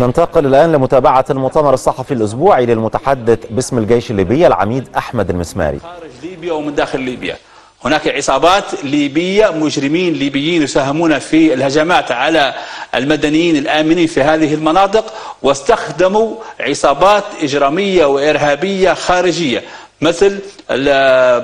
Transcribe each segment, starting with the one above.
ننتقل الآن لمتابعة المؤتمر الصحفي الأسبوعي للمتحدث باسم الجيش الليبي العميد أحمد المسماري. خارج ليبيا ومن داخل ليبيا. هناك عصابات ليبية مجرمين ليبيين يساهمون في الهجمات على المدنيين الآمنين في هذه المناطق واستخدموا عصابات إجرامية وإرهابية خارجية. مثل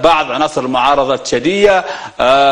بعض عناصر المعارضة التشادية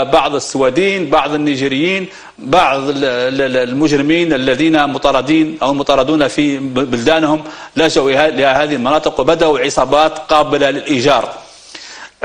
بعض السوادين بعض النيجيريين بعض المجرمين الذين مطاردين أو مطاردون في بلدانهم لجأوا إلى هذه المناطق وبدأوا عصابات قابلة للإيجار.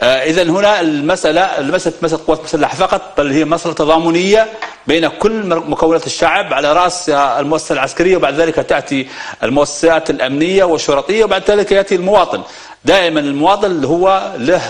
إذا هنا المسألة المسألة مسألة قوات مسلحة فقط بل هي مسألة تضامنية بين كل مكونات الشعب على رأس المؤسسة العسكرية وبعد ذلك تأتي المؤسسات الأمنية والشرطية وبعد ذلك يأتي المواطن. دائما المواطن هو له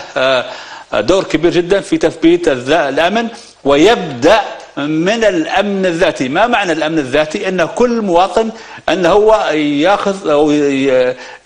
دور كبير جدا في تثبيت الأمن ويبدأ من الأمن الذاتي. ما معنى الأمن الذاتي؟ أن كل مواطن أنه هو يأخذ أو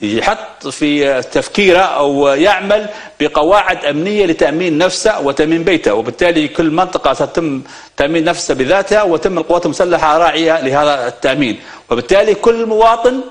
يحط في تفكيره أو يعمل بقواعد أمنية لتأمين نفسه وتأمين بيته. وبالتالي كل منطقة ستتم تأمين نفسها بذاتها وتم القوات المسلحة راعية لهذا التأمين. وبالتالي كل مواطن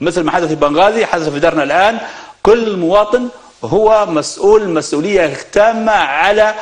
مثل ما حدث في بنغازي حدث في دارنا الآن كل مواطن هو مسؤول مسؤولية تامة على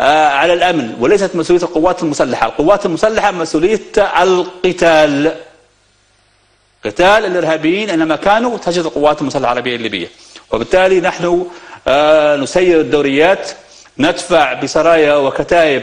على الأمن وليست مسؤولية القوات المسلحة. القوات المسلحة مسؤولية القتال. قتال الإرهابيين أينما كانوا تجد القوات المسلحة العربية الليبية وبالتالي نحن نسير الدوريات ندفع بسرايا وكتائب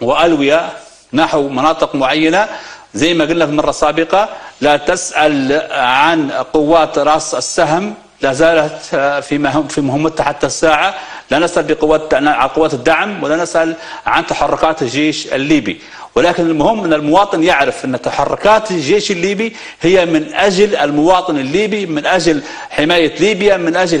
وألوية نحو مناطق معينة. زي ما قلنا في المرة السابقة لا تسأل عن قوات رأس السهم لا زالت في في مهمتها حتى الساعة. لا نسأل بقوات قوات الدعم ولا نسأل عن تحركات الجيش الليبي. ولكن المهم أن المواطن يعرف أن تحركات الجيش الليبي هي من أجل المواطن الليبي من أجل حماية ليبيا من أجل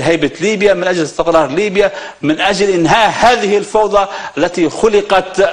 هيبة ليبيا من أجل استقرار ليبيا من أجل إنهاء هذه الفوضى التي خلقت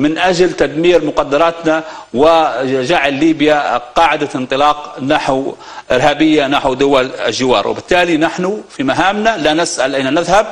من أجل تدمير مقدراتنا وجعل ليبيا قاعدة انطلاق نحو إرهابية نحو دول الجوار. وبالتالي نحن في مهامنا لا نسأل أين نذهب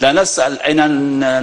لا نسأل أين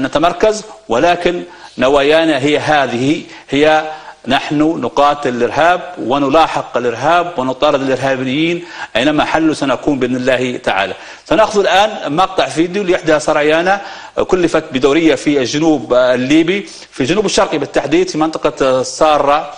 نتمركز ولكن نوايانا هي هذه هي نحن نقاتل الإرهاب ونلاحق الإرهاب ونطارد الإرهابيين أينما حلوا سنكون بإذن الله تعالى. سنأخذ الآن مقطع فيديو لإحدى سرايانا كلفت بدورية في الجنوب الليبي في الجنوب الشرقي بالتحديد في منطقة سارة.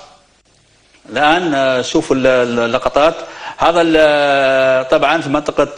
الآن شوفوا اللقطات. هذا طبعا في منطقة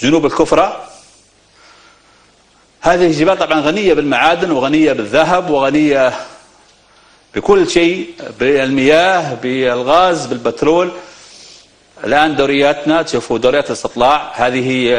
جنوب الكفرة. هذه الجبال طبعا غنية بالمعادن وغنية بالذهب وغنية بكل شيء بالمياه بالغاز بالبترول. الآن دورياتنا تشوفوا دوريات الاستطلاع هذه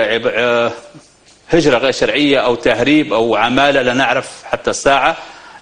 هجرة غير شرعية أو تهريب أو عمالة لا نعرف حتى الساعة.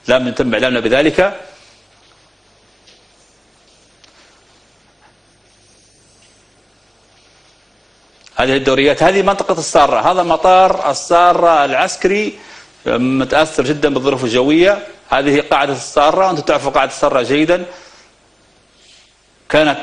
لم يتم إعلامنا بذلك. هذه الدوريات هذه منطقة السارة. هذا مطار السارة العسكري متأثر جدا بالظروف الجوية. هذه قاعدة السارة أنتم تعرفوا قاعدة السارة جيدا. كانت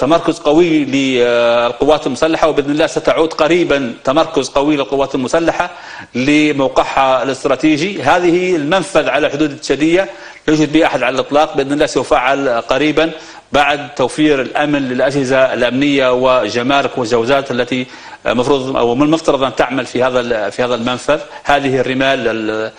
تمركز قوي للقوات المسلحة وبإذن الله ستعود قريبا تمركز قوي للقوات المسلحة لموقعها الاستراتيجي. هذه المنفذ على الحدود التشادية لا يوجد به أحد على الإطلاق. بإذن الله سيفعل قريبا بعد توفير الأمن للأجهزة الأمنية وجمارك والجوزات التي مفروض أو من المفترض أن تعمل في هذا في هذا المنفذ. هذه الرمال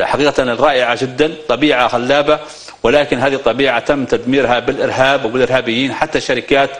حقيقة الرائعة جدا طبيعة خلابة ولكن هذه الطبيعة تم تدميرها بالإرهاب وبالإرهابيين. حتى الشركات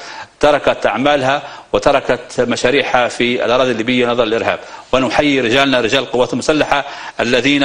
تركت أعمالها وتركت مشاريعها في الأراضي الليبية نظرا للإرهاب. ونحيي رجالنا رجال القوات المسلحة الذين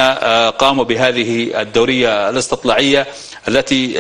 قاموا بهذه الدورية الاستطلاعية التي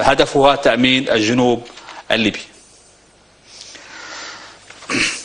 هدفها تأمين الجنوب الليبي.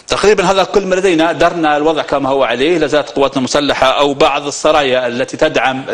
تقريبا هذا كل ما لدينا درنا الوضع كما هو عليه لازالت قواتنا المسلحة أو بعض السرايا التي تدعم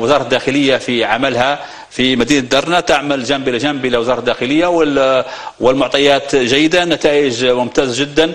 وزارة الداخلية في عملها. في مدينة درنا تعمل جنب إلى جنب إلى وزارة الداخلية والمعطيات جيدة نتائج ممتازة جدا.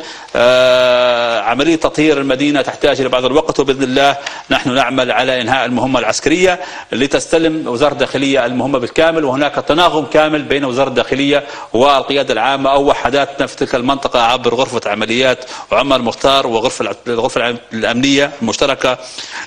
عملية تطهير المدينة تحتاج إلى بعض الوقت وبإذن الله نحن نعمل على إنهاء المهمة العسكرية لتستلم وزارة الداخلية المهمة بالكامل. وهناك تناغم كامل بين وزارة الداخلية والقيادة العامة أو وحداتنا في تلك المنطقة عبر غرفة عمليات وعمر مختار وغرفة الغرفة الأمنية المشتركة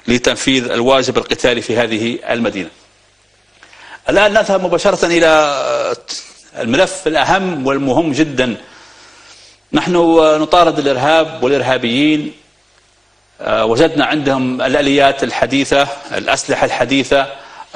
لتنفيذ الواجب القتالي في هذه المدينة. الآن نذهب مباشرة إلى الملف الأهم والمهم جدا. نحن نطارد الإرهاب والإرهابيين. آه، وجدنا عندهم الآليات الحديثة الأسلحة الحديثة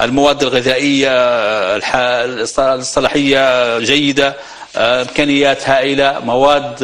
المواد الغذائية آه، الصلاحية جيدة آه، إمكانيات هائلة مواد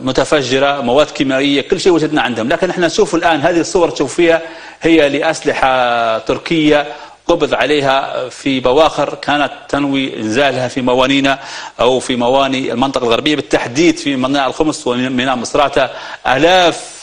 متفجرة مواد كيميائية كل شيء وجدنا عندهم. لكن إحنا نشوف الآن هذه الصور تشوف فيها هي لأسلحة تركية قبض عليها في بواخر كانت تنوي إنزالها في موانينا أو في مواني المنطقة الغربية بالتحديد في مناطق الخمس وميناء مصراته آلاف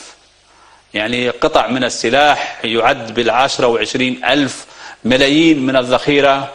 يعني قطع من السلاح يعد بالعشرة وعشرين ألف ملايين من الذخيرة.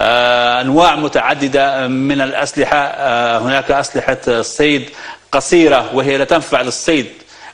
آه، أنواع متعددة من الأسلحة. آه، هناك أسلحة الصيد قصيرة وهي لا تنفع للصيد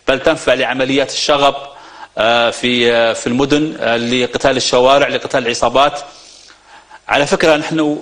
بل تنفع لعمليات الشغب. في آه، في المدن آه، لقتال الشوارع لقتال العصابات. على فكرة نحن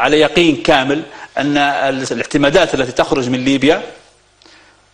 على يقين كامل أن الاعتمادات التي تخرج من ليبيا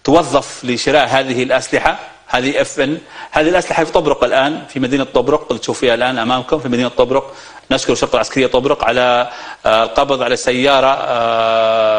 توظف لشراء هذه الأسلحة. هذه اف ان هذه الأسلحة في طبرق الآن في مدينة طبرق. اللي تشوفيها الآن أمامكم في مدينة طبرق. نشكر الشرطة العسكرية طبرق على القبض على سياره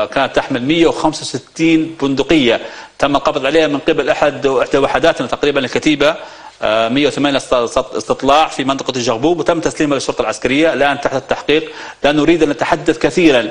كانت تحمل 165 بندقية. تم القبض عليها من قبل أحد احدى وحداتنا تقريبا الكتيبة 108 آه، استطلاع في منطقة الجغبوب. وتم تسليمها للشرطة العسكرية. الآن تحت التحقيق. لا نريد أن نتحدث كثيرا.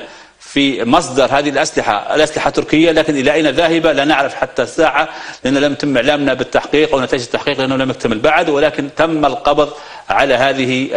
في مصدر هذه الأسلحة الأسلحة تركية لكن إلى أين ذاهبة؟ لا نعرف حتى الساعة لأن لم يتم إعلامنا بالتحقيق أو نتائج التحقيق لأنه لم يكتمل بعد ولكن تم القبض على هذه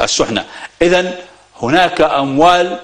الشحنة. إذا هناك أموال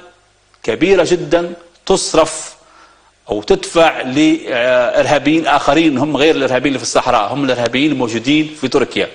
كبيرة جدا تصرف أو تدفع لإرهابيين آخرين هم غير الإرهابيين اللي في الصحراء هم الإرهابيين الموجودين في تركيا.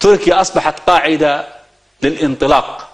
تركيا أصبحت قاعدة للانطلاق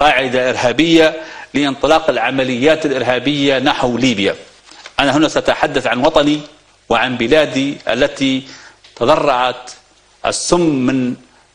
قاعدة إرهابية لانطلاق العمليات الإرهابية نحو ليبيا. أنا هنا سأتحدث عن وطني وعن بلادي التي تضرعت السم من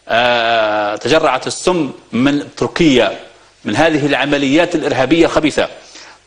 آه تجرعت السم من تركيا من هذه العمليات الإرهابية الخبيثة.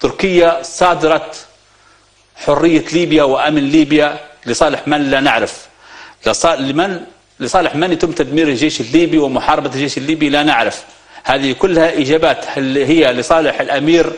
تركيا صادرت حرية ليبيا وأمن ليبيا لصالح من لا نعرف. لمن؟ لصالح من يتم تدمير الجيش الليبي ومحاربة الجيش الليبي لا نعرف. هذه كلها إجابات هل هي لصالح الأمير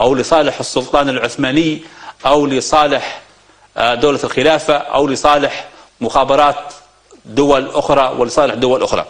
أو لصالح السلطان العثماني أو لصالح آه، دولة الخلافة أو لصالح مخابرات دول أخرى ولصالح دول أخرى.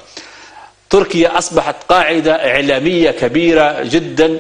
تركيا أصبحت قاعدة إعلامية كبيرة جدا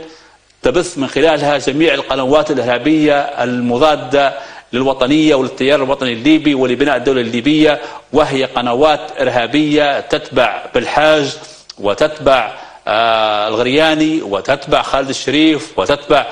تبث من خلالها جميع القنوات الإرهابية المضادة للوطنية وللتيار الوطني الليبي ولبناء الدولة الليبية وهي قنوات إرهابية تتبع بالحاج وتتبع الغرياني وتتبع خالد الشريف وتتبع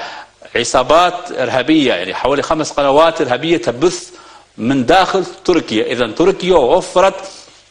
عصابات إرهابية يعني حوالي خمس قنوات إرهابية تبث من داخل تركيا. إذا تركيا وفرت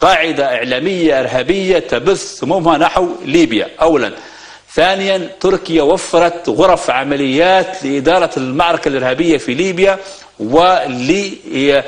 قاعدة إعلامية إرهابية تبث سمومها نحو ليبيا. أولا ثانيا تركيا وفرت غرف عمليات لإدارة المعركة الإرهابية في ليبيا وللسيطرة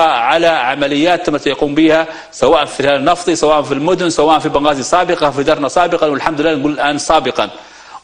على عمليات تم يقوم بها سواء في النفطي سواء في المدن سواء في بنغازي سابقة في درنا سابقا والحمد لله نقول الآن سابقا.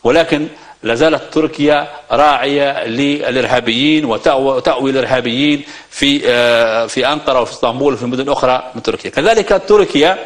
ولكن لازالت تركيا راعية للإرهابيين وتأوي الإرهابيين في آه، في أنقرة وفي إسطنبول وفي مدن أخرى من تركيا. كذلك تركيا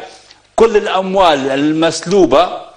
كل الأموال المسلوبة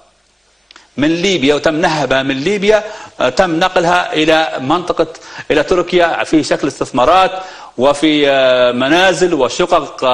من ليبيا وتم نهبها من ليبيا آه، تم نقلها إلى منطقة إلى تركيا في شكل استثمارات وفي آه، منازل وشقق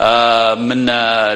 آه، من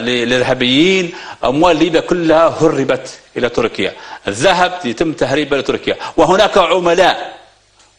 للإرهابيين أموال ليبيا كلها هربت إلى تركيا. الذهب يتم تهريبه إلى تركيا. وهناك عملاء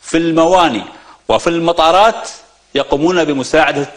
في المواني وفي المطارات يقومون بمساعدة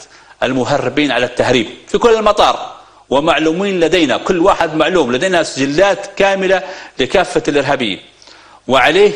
المهربين على التهريب في كل المطار. ومعلومين لدينا كل واحد معلوم لدينا سجلات كاملة لكافة الإرهابيين. وعليه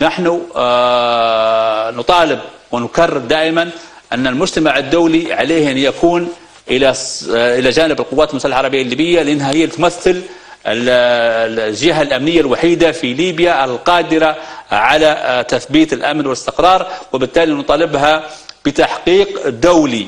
نحن آه، نطالب ونكرر دائما أن المجتمع الدولي عليه أن يكون إلى آه، إلى جانب القوات المسلحة العربية الليبية لأنها هي تمثل الجهة الأمنية الوحيدة في ليبيا القادرة على آه، تثبيت الأمن والاستقرار وبالتالي نطالبها بتحقيق دولي.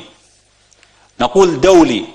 نقول دولي.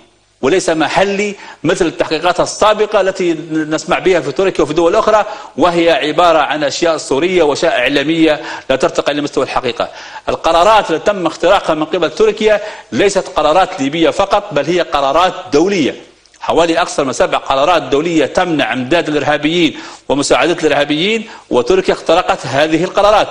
وليس محلي مثل التحقيقات السابقة التي نسمع بها في تركيا وفي دول أخرى وهي عبارة عن أشياء صورية وأشياء إعلامية لا ترتقي لمستوى الحقيقة. القرارات التي تم اختراقها من قبل تركيا ليست قرارات ليبية فقط بل هي قرارات دولية. حوالي أكثر من سبع قرارات دولية تمنع امداد الإرهابيين ومساعدة الإرهابيين وتركيا اخترقت هذه القرارات.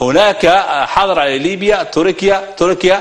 هناك حظر على ليبيا تركيا تركيا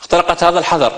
اخترقت هذا الحظر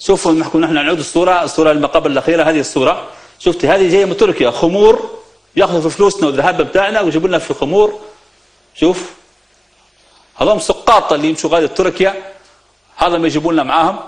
شوفوا نحن نعود الصورة ما قبل الأخيرة هذه الصورة. شفت هذه جاية من تركيا. خمور يأخذوا في فلوسنا والذهب بتاعنا ويجيبوا لنا في خمور. شوف. هذول سقاط اللي يمشوا غادي تركيا. هذا ما يجيبوا لنا معاهم.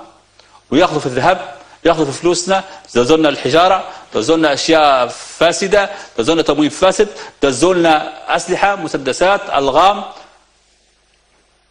ويأخذوا في الذهب يأخذوا في فلوسنا. دزوا لنا الحجارة دزوا لنا أشياء فاسدة دزوا لنا تموين فاسد دزوا لنا أسلحة مسدسات ألغام.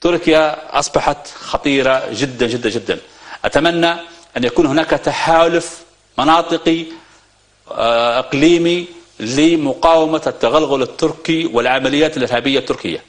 تركيا أصبحت خطيرة جدا جدا جدا. أتمنى أن يكون هناك تحالف مناطقي إقليمي لمقاومة التغلغل التركي والعمليات الإرهابية التركية.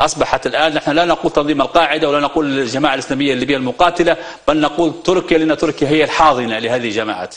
أصبحت الآن نحن لا نقول تنظيم القاعدة ولا نقول الجماعة الإسلامية الليبية المقاتلة بل نقول تركيا لأن تركيا هي الحاضنة لهذه الجماعات.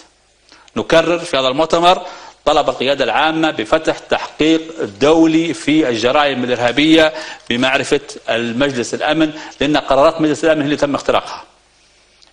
نكرر في هذا المؤتمر طلب القيادة العامة بفتح تحقيق دولي في الجرائم الإرهابية بمعرفة المجلس الأمن لأن قرارات مجلس الأمن هي اللي تم اختراقها.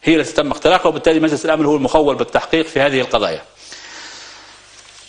هي التي تم اختراقها وبالتالي مجلس الأمن هو المخول بالتحقيق في هذه القضايا.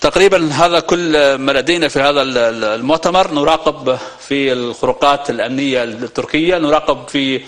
تقريبا هذا كل ما لدينا في هذا المؤتمر. نراقب في الخروقات الأمنية التركية نراقب في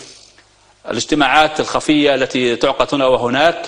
الاجتماعات الخفية التي تعقد هنا وهناك.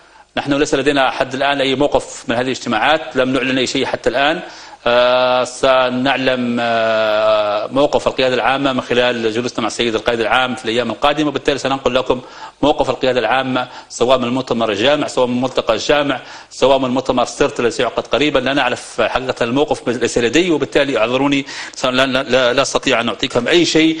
نحن ليس لدينا حد الآن أي موقف من هذه الاجتماعات لم نعلن أي شيء حتى الآن. آه سنعلم آه موقف القيادة العامة من خلال جلوسنا مع السيد القائد العام في الأيام القادمة. وبالتالي سننقل لكم موقف القيادة العامة سواء من المؤتمر الجامع سواء من ملتقى الجامع سواء من مؤتمر سرت الذي سيعقد قريبا. لا نعرف حقيقة الموقف ليس لدي وبالتالي اعذروني لا, أستطيع أن أعطيكم أي شيء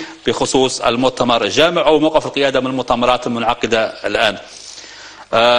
بخصوص المؤتمر الجامع أو موقف القيادة من المؤتمرات المنعقدة الآن.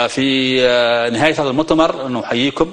في نهاية هذا المؤتمر نحييكم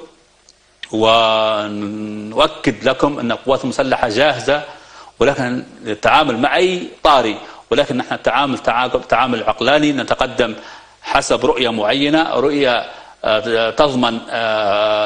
ونؤكد لكم أن القوات المسلحة جاهزة ولكن للتعامل مع أي طاري ولكن نحن التعامل تعامل عقلاني نتقدم حسب رؤية معينة رؤية تضمن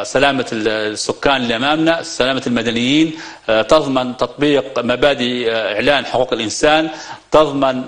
سلامة السكان اللي أمامنا سلامة المدنيين تضمن تطبيق مبادئ إعلان حقوق الإنسان تضمن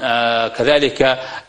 كذلك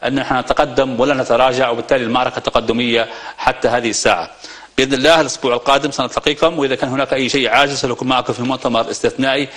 أن نحن نتقدم ولا نتراجع وبالتالي المعركة تقدمية حتى هذه الساعة. بإذن الله الأسبوع القادم سنلتقيكم وإذا كان هناك أي شيء عاجز سنكون معكم في مؤتمر استثنائي